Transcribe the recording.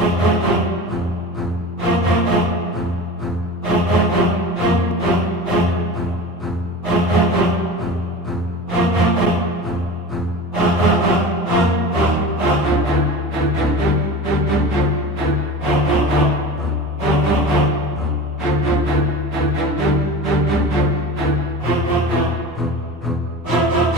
Música